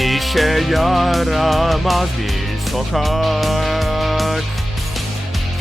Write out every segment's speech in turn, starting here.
işe yaramaz bir sokak.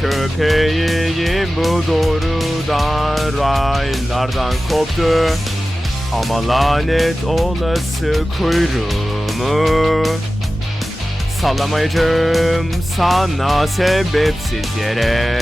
Köpeğim bu doğrudan raylardan koptu. Ama lanet olası kuyruğumu Sallamayacağım sana sebepsiz yere.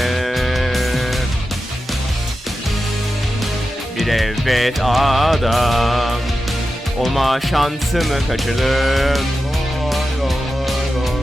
Bir evet adam Olma şansımı kaçırdım. Vay vay. Vay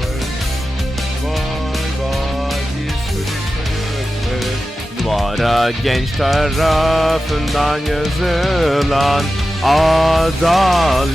Vay vay. Bir sürü çocuk. Duvara genç tarafından yazılan Adalet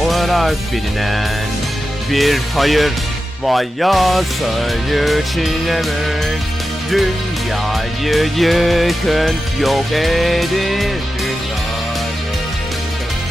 olarak bilinen Bir hayır. Vay yasayı çiğnemek Dünyayı yıkın Yok edin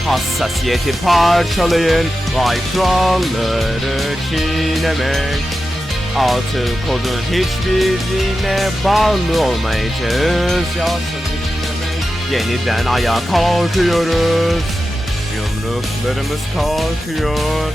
Hassasiyeti parçalayın. Vay kuralları çiğnemek. Altı kodun hiçbirine bağlı olmayacağız. Çiğnemek Yeniden ayağa kalkıyoruz. Yumruklarımız kalkıyor.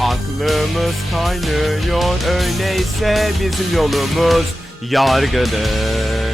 Aklımız kaynıyor. Öyleyse bizim yolumuz yargıdır